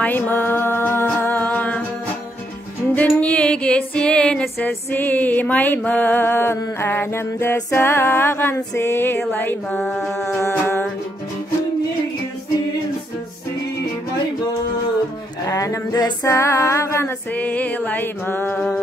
сыймаймын дүниеге сенісіз сыймаймын әнімді саған сыйлаймын дүниеге сенсіз сыймаймын әнімді саған сыйлаймын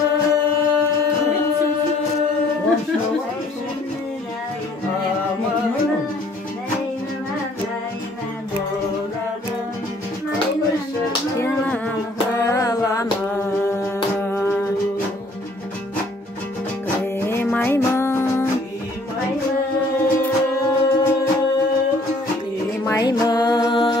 қимаймын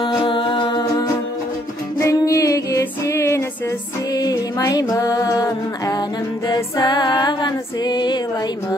дүниеге сенісіз сыймаймын әнімді саған сыйлаймын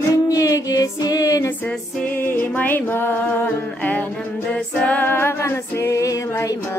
дүниеге сенісіз сыймаймын әнімді саған сыйлаймын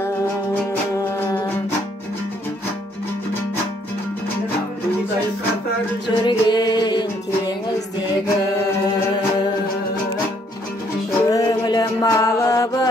қатар жүрген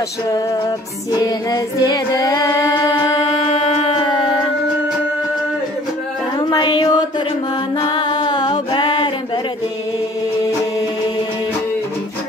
ұшып сені іздедім. Алмай отырмын ау бәрін бірдей.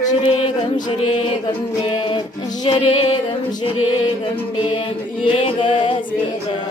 Жүрегім жүрегіммен жүрегім жүрегіммен егізбедім.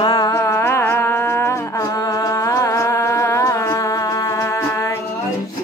Ай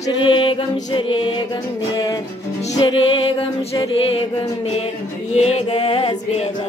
жүрегім жүрегіммен жүрегім жүрегіммен егізбеді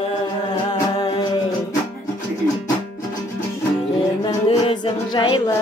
жүремін өзің жайлы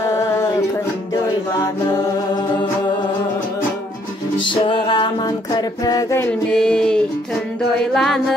күнде ойланып шығамын кірпік ілмей түнде ойланып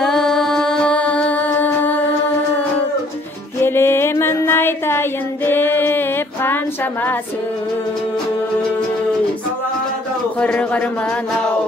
келемін айтайын деп қаншама сөз құрғырмын ау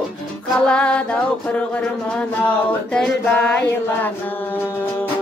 қалады ау құрғырмын ау тіл байланып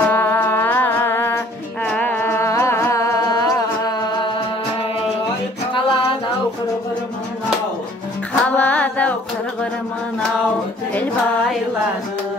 ай қалады ау құрғырмын ау қалады ау тіл байланып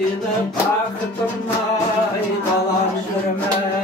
Сені бақытыма айдалап жүрмін.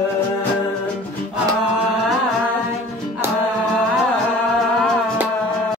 love.